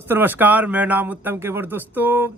दोस्तों, नमस्कार, मेरा नाम उत्तम केवट दोस्तों,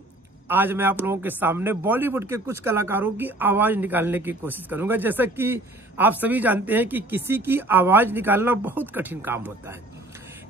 आज मैं आप लोगों के सामने बॉलीवुड के कुछ कलाकारों की आवाज़ निकालने की कोशिश करूँगा। जैसा कि आप सभी जानते हैं कि किसी की आवाज़ निकालना बहुत कठिन काम होता है।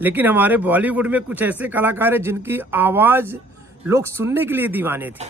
लेकिन हमारे बॉलीवुड में कुछ ऐसे कलाकार हैं जिनकी आवाज़ लोग सुनने के लिए दीवाने थे।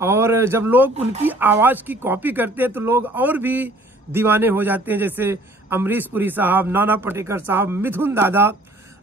और जब लोग उनकी आवाज़ की कॉपी करते हैं तो लोग और भी दीवाने हो जाते हैं। जैसे अमरीश पुरी साहब, नाना पटेकर साहब, मिथुन दादा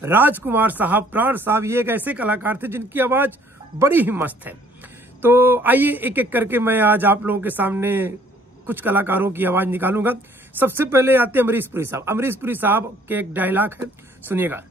राजकुमार साहब, प्राण साहब, ये एक ऐसे कलाकार थे जिनकी आवाज़ बड़ी ही मस्त है। तो आइए एक एक करके मैं आज आप लोगों के सामने कुछ कलाकारों की आवाज़ निकालूँगा। सबसे पहले आते हैं अमरीश पुरी साहब। अमरीश पुरी साहब के एक डायलॉग है। सुनिएगा।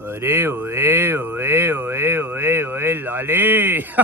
अरे ओए ओए ओए ओए ओए, लाले।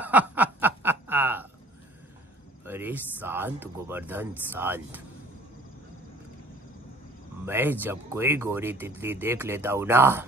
अरे शांत, गोवर्धन, शांत। मैं जब कोई गोरी तितली देख लेता हूँ ना,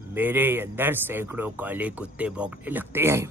मेरे अंदर सैकड़ों काले कुत्ते भौंकने लगते हैं।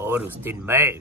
और उस दिन मैं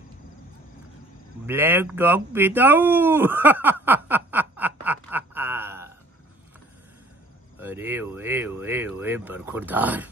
ब्लैक डॉग पीता हूँ। अरे ओए ओए ओए, बरखुरदार।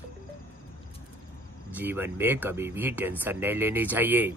जीवन में कभी भी टेंशन नहीं लेनी चाहिए।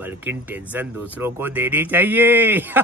बल्कि टेंशन दूसरों को देनी चाहिए।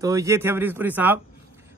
तो ये थे अमरीश पुरी साहब।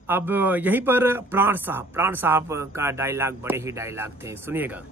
अब यहीं पर प्राण साहब प्राण साहब का डायलॉग बड़े ही डायलॉग थे। सुनिएगा।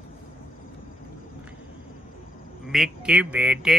मिक्की बेटे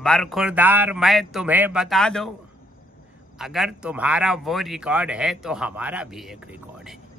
बरखुरदार मैं तुम्हें बता दू, अगर तुम्हारा वो रिकॉर्ड है तो हमारा भी एक रिकॉर्ड है।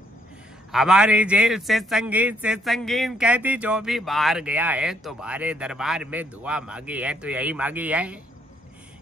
हमारी जेल से संगीन से संगीन कैदी जो भी बाहर गया है, तुम्हारे दरबार में दुआ मांगी है तो यही मांगी है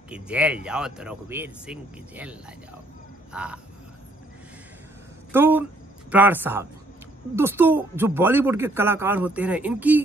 कि जेल जाओ तो रघुवीर सिंह की जेल ना जाओ। हाँ। तो प्राण साहब, दोस्तों, जो बॉलीवुड के कलाकार होते हैं, इनकी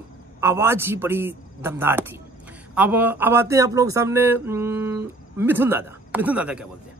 आवाज़ ही बड़ी दमदार थी। अब अब आते हैं आप लोग सामने मिथुन दादा। मिथुन दादा क्या बोलते हैं?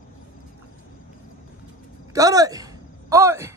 क्या रहे ओए!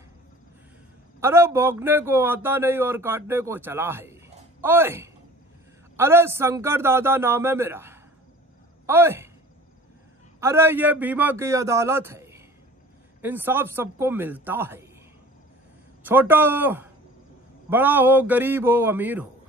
अरे भोगने को आता नहीं और काटने को चला है। ओए, अरे शंकर दादा नाम है मेरा। ओए, अरे ये बीमा की अदालत है। इंसाफ सबको मिलता है। छोटा हो, बड़ा हो, गरीब हो, अमीर हो,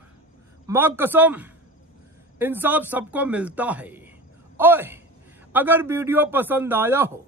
माँ कसम, इंसाफ सबको मिलता है। ओए, अगर वीडियो पसंद आया हो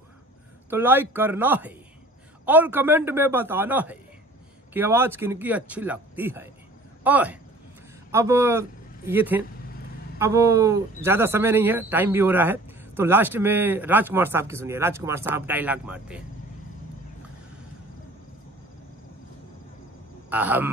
तो लाइक करना है और कमेंट में बताना है। कि आवाज़ किनकी अच्छी लगती है। और अब ये थे। अब ज़्यादा समय नहीं है टाइम भी हो रहा है। तो लास्ट में राजकुमार साहब की सुनिए। राजकुमार साहब डायलॉग मारते हैं। हम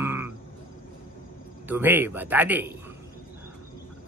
तुम्हें बता दें,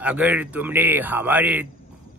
अगर तुमने हमारे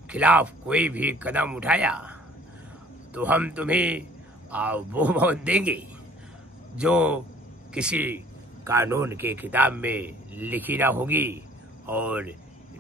खिलाफ कोई भी कदम उठाया तो हम तुम्हें वो मौत देंगे, जो किसी कानून के किताब में लिखी ना होगी और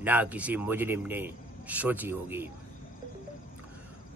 ना किसी मुजरिम ने सोची होगी।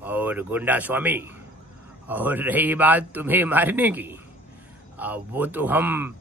और गुंडा स्वामी, और रही बात तुम्हें मारने की, अब वो तो हम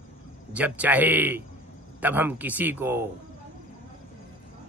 जब चाहे तब हम किसी को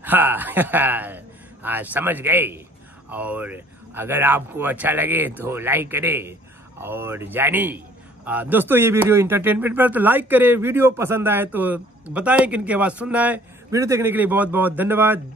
हाँ हाँ समझ गए। और अगर आपको अच्छा लगे तो लाइक करें और जानी दोस्तों, ये वीडियो इंटरटेनमेंट पर तो लाइक करें। वीडियो पसंद आए तो बताएँ किन की आवाज़ सुनना है। वीडियो देखने के लिए बहुत बहुत धन्यवाद।